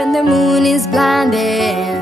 when the moon is blinding.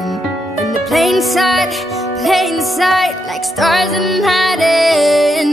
In the plain sight, plain sight, like stars in hiding.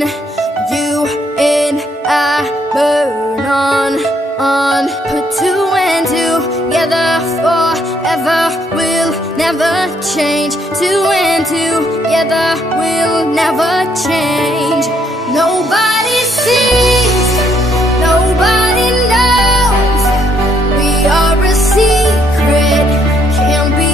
You and I burn on, on. Put two and two together forever. We'll never change. Two and two together. We'll never change.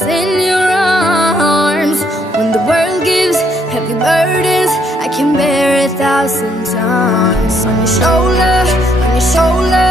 Is in your arms. When the world gives heavy burdens, I can bear a thousand times. On your shoulder, on your shoulder,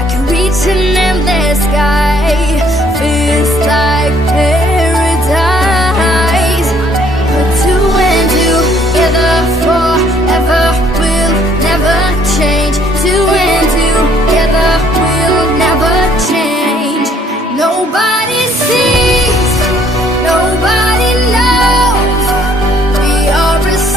I can reach an endless sky.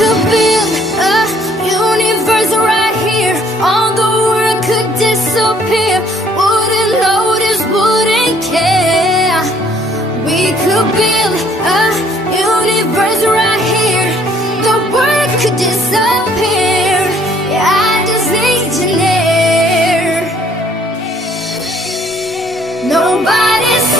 Could build